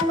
No,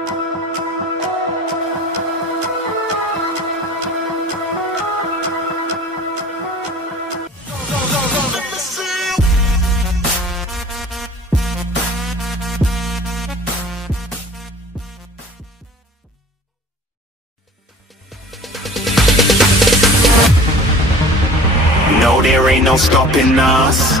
there ain't no stopping us.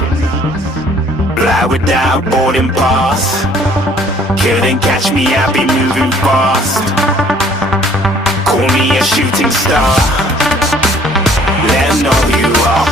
Fly without boarding pass. Couldn't catch me, I be moving fast. Call me a shooting star. Let 'em know who you are.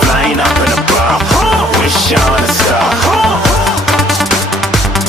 Flying up in a bar. Wish on a star.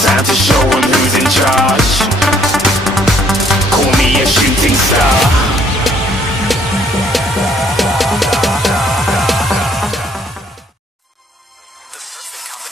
Time to show who's in charge. Call me a shooting star.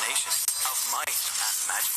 Combination of might and magic.